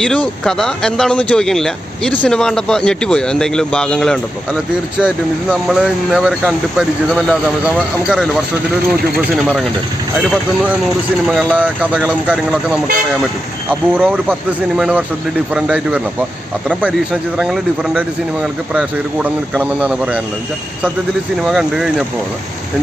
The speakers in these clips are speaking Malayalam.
ഈ ഒരു കഥ എന്താണെന്ന് ചോദിക്കണില്ല. ഈ ഒരു സിനിമ കണ്ടപ്പോൾ ഞെട്ടിപ്പോയോ? എന്തെങ്കിലും ഭാഗങ്ങൾ കണ്ടപ്പോൾ അല്ല തീർച്ചയായിട്ടും. ഇത് നമ്മൾ ഇന്നേ വരെ കണ്ട് പരിചിതമല്ലാത്ത നമുക്കറിയാലോ വർഷത്തിൽ ഒരു നൂറ്റി മുപ്പത് സിനിമ ഇറങ്ങുന്നുണ്ട് അതിൽ പത്ത് നൂറ് സിനിമകളിലെ കഥകളും കാര്യങ്ങളൊക്കെ നമുക്ക് അറിയാൻ പറ്റും. അപൂർവം ഒരു പത്ത് സിനിമയാണ് വർഷത്തിൽ ഡിഫറന്റ് ആയിട്ട് വരുന്നത്. അപ്പോൾ അത്തരം പരീക്ഷണ ചിത്രങ്ങൾ ഡിഫറന്റ് ആയിട്ട് സിനിമകൾക്ക് പ്രേക്ഷകർ കൂടെ നിൽക്കണമെന്നാണ് പറയാനുള്ളത്. സത്യത്തിൽ സിനിമ കണ്ടു കഴിഞ്ഞപ്പോൾ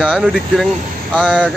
ഞാൻ ഒരിക്കലും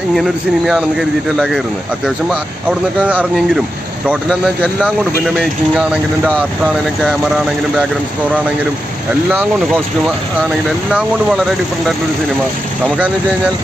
ഇങ്ങനൊരു സിനിമയാണെന്ന് കരുതിയിട്ടല്ല കയറുന്നത്. അത്യാവശ്യം അവിടെ നിന്നൊക്കെ അറിഞ്ഞെങ്കിലും എന്താ വെച്ചാൽ എല്ലാം കൊണ്ടും. പിന്നെ മേക്കിംഗ് ആണെങ്കിലും ആർട്ട് ആണെങ്കിലും ക്യാമറ ആണെങ്കിലും ബാക്ക്ഗ്രൗണ്ട് സ്കോർ ആണെങ്കിലും എല്ലാം കൊണ്ടും കോസ്റ്റ്യൂം ആണെങ്കിലും എല്ലാം കൊണ്ടും വളരെ ഡിഫറെന്റ് ആയിട്ടുള്ള ഒരു സിനിമ നമുക്കെന്ന് വെച്ച് കഴിഞ്ഞാൽ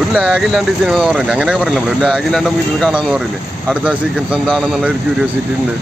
ഒരു ലാഗ് ഇല്ലാണ്ട് ഈ സിനിമ എന്ന് പറയുന്നത് അങ്ങനെയൊക്കെ പറയില്ല നമ്മൾ ഒരു ലാഗ് ഇല്ലാണ്ട് നമുക്ക് ഇത് കാണാമെന്ന് പറയില്ലേ? അടുത്ത സീക്വൻസ് എന്താണെന്നുള്ള ഒരു ക്യൂരിയോസിറ്റി ഉണ്ട്.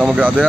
നമുക്ക് അത്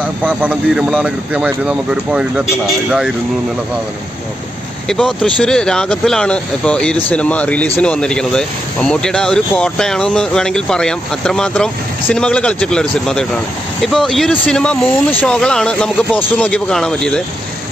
പണം തീരുമ്പോഴാണ് കൃത്യമായിട്ട് നമുക്കൊരു പോയിന്റിൽ എത്തണം. ഇതായിരുന്നു എന്നുള്ള സാധനം. ഓക്കെ ഇപ്പോൾ തൃശ്ശൂർ രാഗത്തിലാണ് ഇപ്പോൾ ഈ ഒരു സിനിമ റിലീസിന് വന്നിരിക്കുന്നത്. മമ്മൂട്ടിയുടെ ഒരു കോട്ടയാണെന്ന് വേണമെങ്കിൽ പറയാം. അത്രമാത്രം സിനിമകൾ കളിച്ചിട്ടുള്ള ഒരു സിനിമ തിയേറ്ററാണ്. ഇപ്പോൾ ഈ ഒരു സിനിമ മൂന്ന് ഷോകളാണ് നമുക്ക് പോസ്റ്റർ നോക്കിയപ്പോൾ കാണാൻ പറ്റിയത്.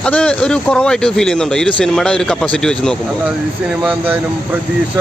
അത് ഒരു കുറവായിട്ട് ഫീൽ ചെയ്യുന്നുണ്ടോ? ഈ ഒരു സിനിമയുടെ ഒരു കപ്പാസിറ്റി വെച്ച് നോക്കുമ്പോൾ ഈ സിനിമ എന്തായാലും പ്രതീക്ഷ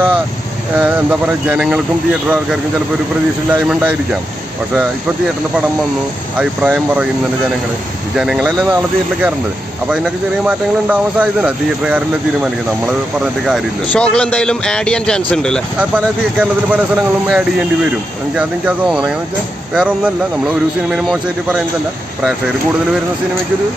എന്താ പറയുക ജനങ്ങൾക്കും തിയേറ്റർ ആൾക്കാർക്കും ചിലപ്പോൾ ഒരു പ്രതീക്ഷയില്ലായ്മ ഉണ്ടായിരിക്കാം. പക്ഷേ ഇപ്പോൾ തിയേറ്ററിൽ പടം വന്നു അഭിപ്രായം പറയുന്നുണ്ട് ജനങ്ങൾ ഈ ജനങ്ങളല്ലേ നാളെ തിയേറ്ററിൽ കയറേണ്ടത് അപ്പോൾ അതിനൊക്കെ ചെറിയ മാറ്റങ്ങൾ ഉണ്ടാവാൻ സാധ്യതയില്ല. തിയേറ്ററുകാരല്ലേ തീരുമാനിക്കും നമ്മൾ പറഞ്ഞിട്ട് കാര്യമില്ല ഷോകൾ എന്തായാലും ആഡ് ചെയ്യാൻ ചാൻസ് ഉണ്ട് അല്ലേ? പല കേരളത്തിൽ പല സ്ഥലങ്ങളും ആഡ് ചെയ്യേണ്ടി വരും. എനിക്ക് അതെനിക്ക് അത് തോന്നണം. എന്ന് വെച്ചാൽ വേറെ ഒന്നല്ല. നമ്മൾ ഒരു സിനിമയെ മോശമായിട്ട് പറയുന്നതല്ല. പ്രേക്ഷകർ കൂടുതൽ വരുന്ന സിനിമയ്ക്കൊരു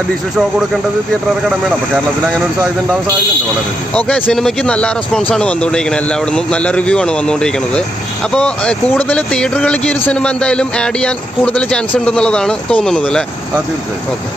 അഡീഷണൽ ഷോ കൊടുക്കേണ്ടത് തിയേറ്ററുകാരുടെ കടമയാണ്. അപ്പോൾ കേരളത്തിൽ അങ്ങനെ ഒരു സാധ്യത ഉണ്ടാവാൻ സാധ്യതയുണ്ട് വളരെ ഓക്കെ സിനിമയ്ക്ക് നല്ല റെസ്പോൺസാണ് വന്നുകൊണ്ടിരിക്കുന്നത്. എല്ലാവിടുന്നും നല്ല റിവ്യൂ ആണ് വന്നുകൊണ്ടിരിക്കുന്നത്. അപ്പോൾ കൂടുതൽ തിയേറ്ററുകളിലേക്ക് ഒരു സിനിമ എന്തായാലും ആഡ് ചെയ്യാൻ കൂടുതൽ ചാൻസ് ഉണ്ടെന്നുള്ളതാണ് തോന്നുന്നത് അല്ലേ? തീർച്ചയായും. ഓക്കെ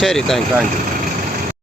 ശരി താങ്ക് യു താങ്ക് യു